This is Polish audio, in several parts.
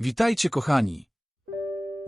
Witajcie, kochani.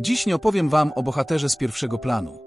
Dziś nie opowiem wam o bohaterze z pierwszego planu.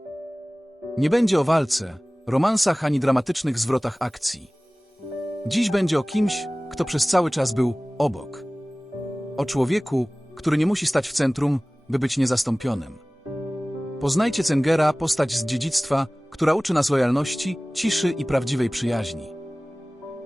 Nie będzie o walce, romansach ani dramatycznych zwrotach akcji. Dziś będzie o kimś, kto przez cały czas był obok. O człowieku, który nie musi stać w centrum, by być niezastąpionym. Poznajcie Cengera, postać z dziedzictwa, która uczy nas lojalności, ciszy i prawdziwej przyjaźni.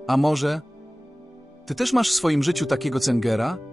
A może ty też masz w swoim życiu takiego Cengera?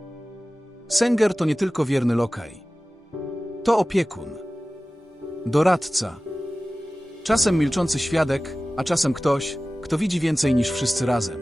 Senger to nie tylko wierny lokaj. To opiekun. Doradca. Czasem milczący świadek, a czasem ktoś, kto widzi więcej niż wszyscy razem.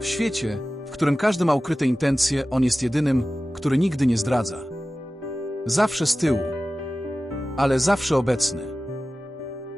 W świecie, w którym każdy ma ukryte intencje, on jest jedynym, który nigdy nie zdradza. Zawsze z tyłu, ale zawsze obecny.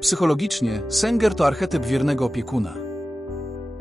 Psychologicznie, Senger to archetyp wiernego opiekuna.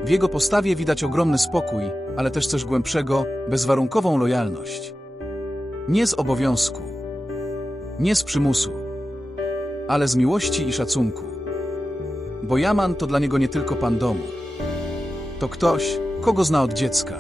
W jego postawie widać ogromny spokój, ale też coś głębszego, bezwarunkową lojalność. Nie z obowiązku, nie z przymusu, ale z miłości i szacunku. Bo Jaman to dla niego nie tylko pan domu. To ktoś, kogo zna od dziecka.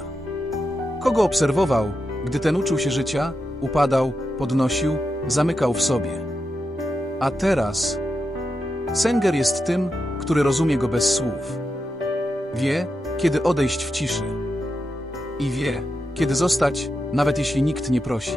Kogo obserwował, gdy ten uczył się życia, upadał, podnosił, zamykał w sobie. A teraz Senger jest tym, który rozumie go bez słów. Wie, kiedy odejść w ciszy. I wie, kiedy zostać, nawet jeśli nikt nie prosi.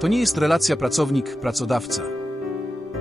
To nie jest relacja pracownik-pracodawca.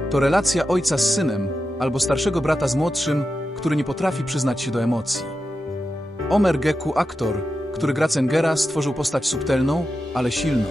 To relacja ojca z synem albo starszego brata z młodszym, który nie potrafi przyznać się do emocji. Omer Geku, aktor, który gra Cengera, stworzył postać subtelną, ale silną.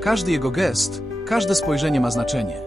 Każdy jego gest, każde spojrzenie ma znaczenie.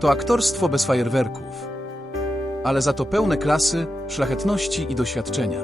To aktorstwo bez fajerwerków, ale za to pełne klasy, szlachetności i doświadczenia.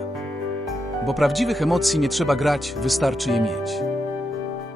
Bo prawdziwych emocji nie trzeba grać, wystarczy je mieć.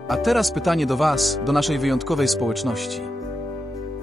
A teraz pytanie do Was, do naszej wyjątkowej społeczności.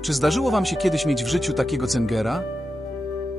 Czy zdarzyło Wam się kiedyś mieć w życiu takiego cengera?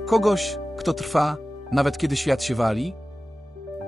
Kogoś, kto trwa, nawet kiedy świat się wali?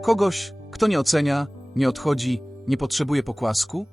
Kogoś, kto nie ocenia, nie odchodzi, nie potrzebuje pokłasku?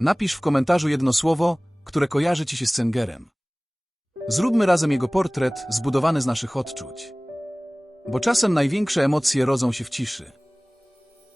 Napisz w komentarzu jedno słowo, które kojarzy Ci się z cengerem. Zróbmy razem jego portret zbudowany z naszych odczuć. Bo czasem największe emocje rodzą się w ciszy.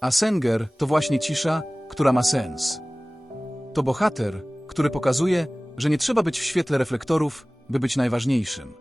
A Senger to właśnie cisza, która ma sens. To bohater, który pokazuje, że nie trzeba być w świetle reflektorów, by być najważniejszym.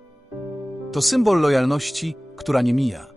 To symbol lojalności, która nie mija.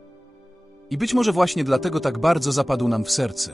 I być może właśnie dlatego tak bardzo zapadł nam w serce.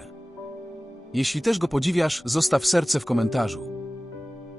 Jeśli też go podziwiasz, zostaw serce w komentarzu.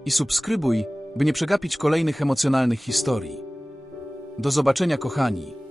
I subskrybuj, by nie przegapić kolejnych emocjonalnych historii. Do zobaczenia, kochani.